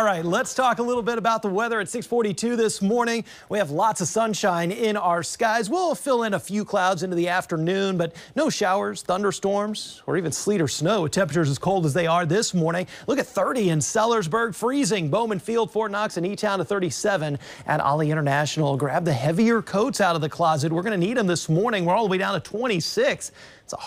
All right, let's talk a little bit about the weather at 642 this morning. We have lots of sunshine in our skies. We'll fill in a few clouds into the afternoon, but no showers, thunderstorms, or even sleet or snow temperatures as cold as they are this morning. Look at 30 in Sellersburg, freezing. Bowman Field, Fort Knox, and E-Town to 37 at Ali International. Grab the heavier coats out of the closet. We're going to need them this morning. We're all the way down to 26. It's a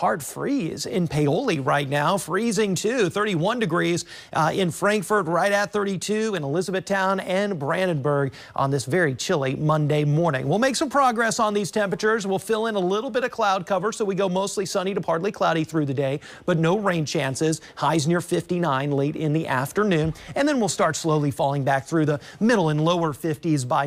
hard freeze in Paoli right now, freezing too. 31 degrees uh, in Frankfort, right at 32 in Elizabethtown and Brandenburg on this very chilly Monday morning. We'll make some progress on these temperatures. We'll fill in a little bit of cloud cover, so we go mostly sunny to partly cloudy through the day, but no rain chances. Highs near 59 late in the afternoon, and then we'll start slowly falling back through the middle and lower 50s by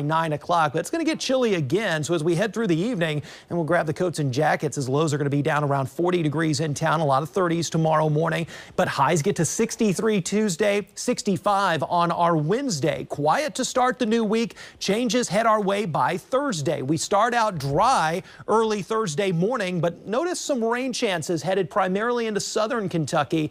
9 o'clock. But it's going to get chilly again, so as we head through the evening, and we'll grab the coats and jackets as lows are going to be down around 40 degrees in town, a lot of 30s tomorrow morning, but highs get to 63 Tuesday, 65 on our Wednesday. Quiet to start the new week. Changes head our way by Thursday. We start out dry early Thursday morning, but notice some rain chances headed primarily into southern Kentucky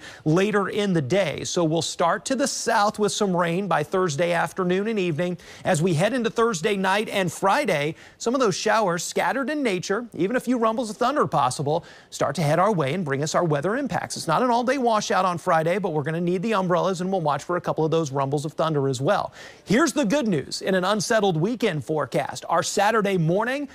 later in the day. So we'll start to the south with some rain by Thursday afternoon and evening. As we head into Thursday night and Friday, some of those showers scattered in nature, even a few rumbles of thunder possible, start start to head our way and bring us our weather impacts. It's not an all-day washout on Friday, but we're going to need the umbrellas and we'll watch for a couple of those rumbles of thunder as well. Here's the good news in an unsettled weekend forecast. Our Saturday morning,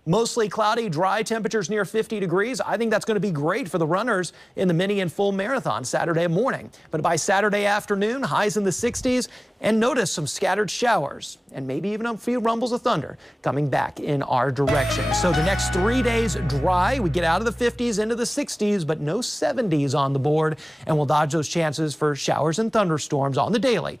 Mostly cloudy, dry temperatures near 50 degrees. I think that's going to be great for the runners in the mini and full marathon Saturday morning. But by Saturday afternoon, highs in the 60s and notice some scattered showers and maybe even a few rumbles of thunder coming back in our direction. So the next three days dry. We get out of the 50s into the 60s, but no 70s on the board. And we'll dodge those chances for showers and thunderstorms on the daily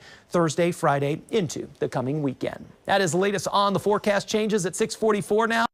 Thursday, Friday into the coming weekend. That is the latest on the forecast changes at 644 now.